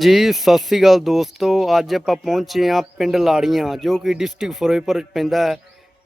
ਜੀ, ਸਤਿ ਸ੍ਰੀ ਅਕਾਲ ਦੋਸਤੋ। ਅੱਜ ਆਪਾਂ ਪਹੁੰਚੇ ਹਾਂ ਪਿੰਡ ਲਾੜੀਆਂ, ਜੋ ਕਿ ਡਿਸਟ੍ਰਿਕਟ ਫਿਰੋਜ਼ਪੁਰ ਵਿੱਚ ਪੈਂਦਾ ਹੈ।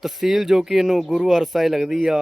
ਤਹਿਸੀਲ ਜੋ ਕਿ ਇਹਨੂੰ ਗੁਰੂ ਹਰਸਾਏ ਲੱਗਦੀ ਆ।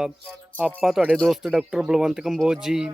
ਆਪਾਂ ਤੁਹਾਡੇ ਦੋਸਤ ਡਾਕਟਰ ਬਲਵੰਤ ਕੰਬੋਜ ਜੀ,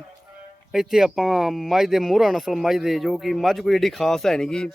ਇੱਥੇ ਆਪਾਂ ਮੱਝ ਦੇ ਮੋਹਰਾ ਨਸਲ ਮੱਝ ਦੇ, ਜੋ ਕਿ ਮੱਝ ਕੋਈ ਏਡੀ ਖਾਸ ਹੈ ਨਹੀਂਗੀ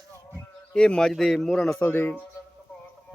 ਇਹ ਮੱਝ ਦੇ ਮੋਹਰਾ ਨਸਲ ਦੇ।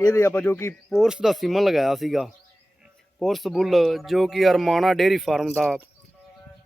ਇਹਦੇ ਆਪਾਂ ਜੋ ਕਿ ਪੋਰਸ ਦਾ ਸੀਮਨ ਲਗਾਇਆ ਸੀਗਾ। ਪੋਰਸ ਬੁੱਲ, ਜੋ ਕਿ ਅਰਮਾਨਾ ਡੇਅਰੀ ਫਾਰਮ ਦਾ।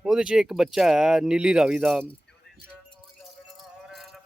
ਉਹਦੇ 'ਚ ਇੱਕ ਬੱਚਾ ਹੈ, ਨੀਲੀ ਰਾਵੀ ਦਾ।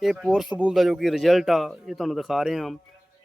ਇਹ ਪੋਰ ਸਕੂਲ ਦਾ ਜੋ ਕਿ ਰਿਜ਼ਲਟ ਆ, ਇਹ ਤੁਹਾਨੂੰ ਦਿਖਾ ਰਹੇ ਹਾਂ,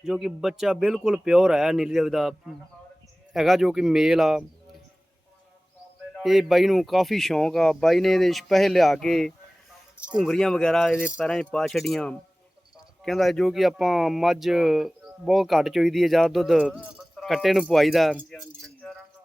ਜੋ ਕਿ ਬੱਚਾ ਬਿਲਕੁਲ ਪਿਓਰ ਹੈ ਨੀਲੀ ਦੇਵ ਦਾ, ਹੈਗਾ ਜੋ ਕਿ ਮੇਲ ਆ। ਇਹ ਬਾਈ ਨੂੰ ਕਾਫੀ ਸ਼ੌਂਕ ਆ, ਬਾਈ ਨੇ ਇਹਦੇ ਸਪੈਸ਼ਲ ਲਿਆ ਕੇ ਘੁੰਗਰੀਆਂ ਵਗੈਰਾ ਇਹਦੇ ਪੈਰਾਂ 'ਚ ਪਾ ਛੱਡੀਆਂ। ਕਹਿੰਦਾ ਜੋ ਕਿ ਆਪਾਂ ਮੱਝ ਬਹੁਤ ਘੱਟ ਚੋਈਦੀ ਹੈ ਜ਼ਿਆਦਾ ਦੁੱਧ ਕੱਟੇ ਨੂੰ ਪਵਾਈਦਾ।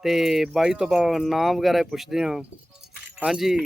ਤੇ ਬਾਈ ਤੋਂ ਆਪਾਂ ਨਾਮ ਵਗੈਰਾ ਪੁੱਛਦੇ ਹਾਂ। ਹਾਂਜੀ,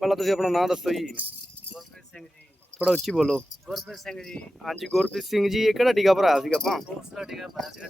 ਪਹਿਲਾਂ ਤੁਸੀਂ ਆਪਣਾ ਨਾਮ ਦੱਸੋ ਜੀ। ਗੁਰਪ੍ਰੀਤ ਸਿੰਘ ਜੀ। ਥੋੜਾ ਉੱਚੀ ਬੋਲੋ। ਗੁਰਪ੍ਰੀਤ ਸਿੰਘ ਜੀ। ਹਾਂਜੀ ਗੁਰਪ੍ਰੀਤ ਸਿੰਘ ਜੀ ਇਹ ਕਿਹੜਾ ਟੀਕਾ ਭਰਾਇਆ ਸੀਗਾ ਆਪਾਂ? ਕੋਰਸ ਦਾ ਟੀਕਾ ਸੀਗਾ ਨੇ।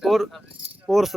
ਕੋਰਸ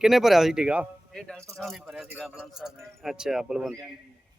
ਕਿੰਨੇ ਭਰਿਆ ਸੀ ਟੀਕਾ? ਇਹ ਡਾਕਟਰ ਸਾਹਿਬ ਨੇ ਭਰਿਆ ਸੀਗਾ ਬਲੰਦ ਸਾਹਿਬ ਨੇ। ਅੱਛਾ ਬਲਵੰਤ।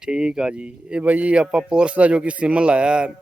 ਠੀਕ ਆ ਜੀ। ਇਹ ਬਾਈ ਆਪਾਂ ਪੋਰਸ ਦਾ ਜੋ ਕਿ ਸਿਮਨ ਲਾਇਆ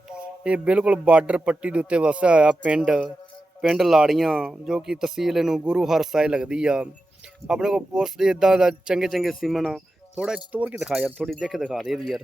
ਇਹ ਬਿਲਕੁਲ ਬਾਰਡਰ ਪੱਟੀ ਦੇ ਉੱਤੇ ਵਸਿਆ ਹੋਇਆ ਪਿੰਡ ਪਿੰਡ ਲਾੜੀਆਂ ਜੋ ਕਿ ਤਹਿਸੀਲ ਇਹਨੂੰ ਗੁਰੂ ਹਰਸਾਏ ਲੱਗਦੀ ਆ। ਆਪਣੇ ਕੋਲ ਪੋਰਸ ਦੇ ਇਦਾਂ ਦਾ ਚੰਗੇ ਚੰਗੇ ਸਿਮਨ ਆ। ਥੋੜਾ ਤੋੜ ਕੇ ਦਿਖਾ ਯਾਰ ਥੋੜੀ ਦੇਖ ਦਿਖਾ ਦੇ ਯਾਰ।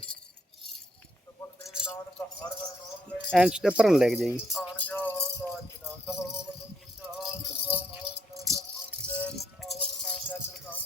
ਐਂ ਸਟੈਪਰ ਲੈ ਕੇ ਜਾਈ।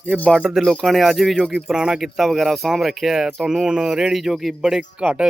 ਇਹ ਬਾਰਡਰ ਦੇ ਲੋਕਾਂ ਨੇ ਅੱਜ ਵੀ ਜੋ ਕਿ ਪੁਰਾਣਾ ਕਿੱਤਾ ਵਗੈਰਾ ਸਾਂਭ ਰੱਖਿਆ ਹੈ, ਤੁਹਾਨੂੰ ਹੁਣ ਰੇੜੀ ਜੋ ਕਿ ਬੜੇ ਘੱਟ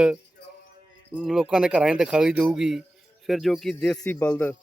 ਲੋਕਾਂ ਦੇ ਘਰਾਂ 'ਚ ਦਿਖਾਈ ਦੇਊਗੀ। ਫਿਰ ਜੋ ਕਿ ਦੇਸੀ ਬਲਦ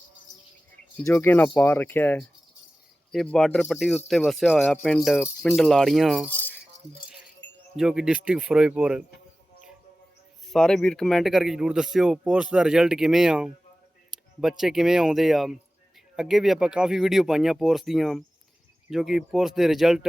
ਜੋ ਕਿ ਇਹਨਾਂ ਪਾਰ ਰੱਖਿਆ ਹੈ। ਇਹ ਬਾਰਡਰ ਪੱਟੀ ਦੇ ਉੱਤੇ ਵਸਿਆ ਹੋਇਆ ਪਿੰਡ ਪਿੰਡ ਲਾੜੀਆਂ ਜੋ ਕਿ ਡਿਸਟ੍ਰਿਕਟ ਫਿਰੋਜ਼ਪੁਰ। ਸਾਰੇ ਵੀਰ ਕਮੈਂਟ ਕਰਕੇ ਜਰੂਰ ਦੱਸਿਓ ਪੋਰਸ ਦਾ ਰਿਜ਼ਲਟ ਕਿਵੇਂ ਆ ਬੱਚੇ ਕਿਵੇਂ ਆਉਂਦੇ ਆ। ਅੱਗੇ ਵੀ ਆਪਾਂ ਕਾਫੀ ਵੀਡੀਓ ਪਾਈਆਂ ਪੋਰਸ ਦੀਆਂ ਜੋ ਕਿ ਪੋਰਸ ਦੇ ਰਿਜ਼ਲਟ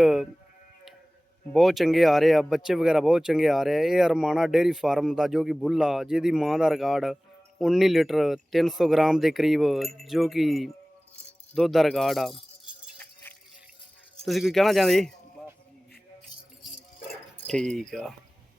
ਬਹੁਤ ਚੰਗੇ ਆ ਰਹੇ ਆ ਬੱਚੇ ਵਗੈਰਾ ਬਹੁਤ ਚੰਗੇ ਆ ਰਹੇ ਆ। ਇਹ ਅਰਮਾਨਾ ਡੇਅਰੀ ਫਾਰਮ ਦਾ ਜੋ ਕਿ ਬੁੱਲਾ ਜਿਹਦੀ ਮਾਂ ਦਾ ਰਿਕਾਰਡ 19 ਲੀਟਰ 300 ਗ੍ਰਾਮ ਦੇ ਕਰੀਬ ਜੋ ਕਿ ਦੁੱਧ ਦਾ ਰਿਕਾਰਡ ਆ। ਤੁਸੀਂ ਕੋਈ ਕਹਿਣਾ ਚਾਹੁੰਦੇ ਜੀ? ਠੀਕ ਆ।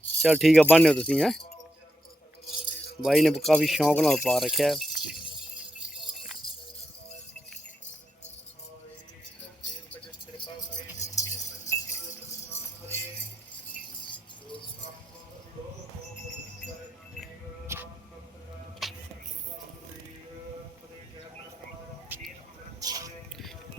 ਚਲ ਠੀਕ ਆ ਬੰਨਿਓ ਤੁਸੀਂ ਹੈ। ਬਾਈ ਨੇ ਕਾਫੀ ਸ਼ੌਂਕ ਨਾਲ ਪਾ ਰੱਖਿਆ। ਹੈ।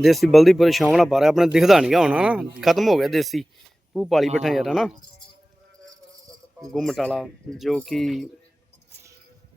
ਦੇਸੀ ਬਲਦੀ ਪੂਰੇ ਨਾਲ ਪਾ ਰਿਹਾ ਆਪਣੇ ਦਿਖਦਾ ਨਹੀਂਗਾ ਹੁਣ ਹਨਾ? ਖਤਮ ਹੋ ਗਿਆ ਦੇਸੀ। ਪੂ ਪਾਲੀ ਬੈਠਾ ਯਾਰ ਹਨਾ? ਗੁੰਮਟ ਵਾਲਾ ਜੋ ਕਿ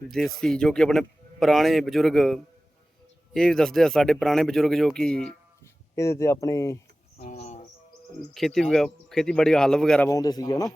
ਦੇਸੀ ਜੋ ਕਿ ਆਪਣੇ ਪੁਰਾਣੇ ਬਜ਼ੁਰਗ ਇਹ ਵੀ ਦੱਸਦੇ ਆ ਸਾਡੇ ਪੁਰਾਣੇ ਬਜ਼ੁਰਗ ਜੋ ਕਿ ਇਹਦੇ ਤੇ ਆਪਣੇ ਖੇਤੀ ਖੇਤੀਬਾੜੀ ਹੱਲ ਵਗੈਰਾ ਵਾਉਂਦੇ ਸੀਗੇ ਹਨਾ?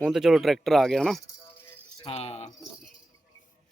ਹੁਣ ਤਾਂ ਚਲੋ ਟਰੈਕਟਰ ਆ ਗਿਆ ਹਨਾ? ਹਾਂ।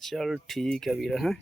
ਚਲ ਠੀਕ ਹੈ ਵੀਰ ਹੈ?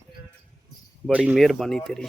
ਬੜੀ ਮਿਹਰਬਾਨੀ ਤੇਰੀ।